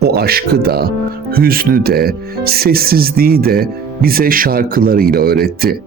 O aşkı da, hüznü de, sessizliği de bize şarkılarıyla öğretti.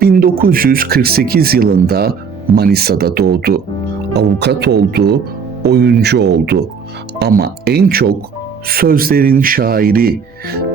1948 yılında Manisa'da doğdu. Avukat oldu, oyuncu oldu. Ama en çok sözlerin şairi,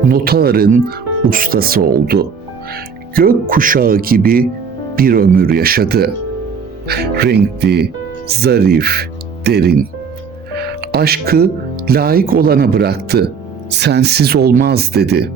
notaların ustası oldu. Gök kuşağı gibi bir ömür yaşadı. Renkli, zarif, derin aşkı layık olana bıraktı. Sensiz olmaz dedi.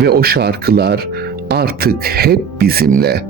Ve o şarkılar artık hep bizimle.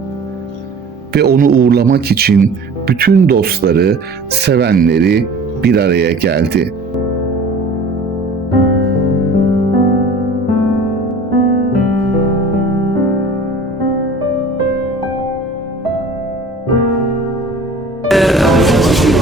Ve onu uğurlamak için bütün dostları, sevenleri bir araya geldi.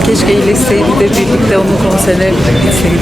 Keşke iyileşseydi de birlikte onun konserine gitseydik.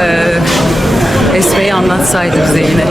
Ee, Esme'yi anlatsaydı bize yine.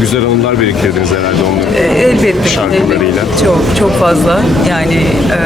Güzel anılar biriktirdiniz herhalde onların Ee, elbette. şarkılarıyla. elbette. Çok çok fazla. Yani e,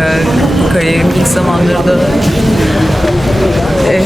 kariyerim ilk zamanlarında e,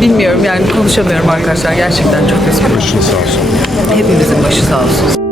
bilmiyorum yani konuşamıyorum arkadaşlar. Gerçekten çok üzgünüm. Başınız sağ olsun. Hepimizin başı sağ olsun.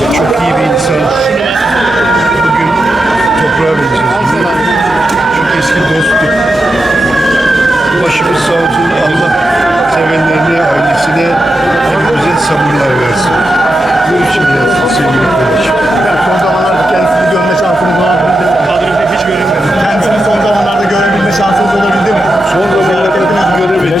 Son zamanlarda kendisini görme şansınız olabildi mi? Kadroda hiç görünmedi. Kendisini son zamanlarda görebilme şansınız olabildi mi? Son zamanlarda göremedim.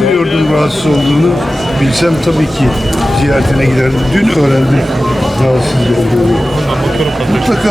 Bilmiyordum rahatsız olduğunu. Bilsem tabii ki ziyaretine giderdim. Dün öğrendim rahatsız olduğunu. Mutlaka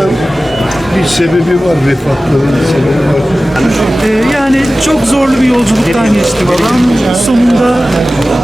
bir sebebi var, vefatların sebebi var. Ee, Yani çok zorlu bir yolculuktan geçti babam. Sonunda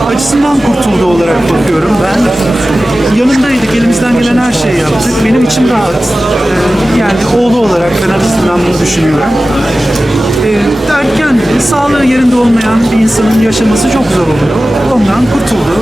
acısından kurtuldu olarak bakıyorum ben. Yanındaydık, elimizden gelen her şeyi yaptık. Benim içim rahat. Ee, Yani oğlu olarak ben açısından bunu düşünüyorum. Ee, Derken sağlığı yerinde olmayan bir insanın yaşaması çok zor oluyor. Ondan kurtuldu.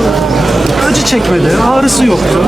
Acı çekmedi, ağrısı yoktu.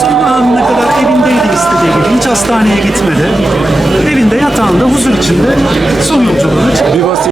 Son anına kadar evindeydi istediği gibi. Hiç hastaneye gitmedi. Evinde yatağında huzur içinde son yolculuğuna çıktı.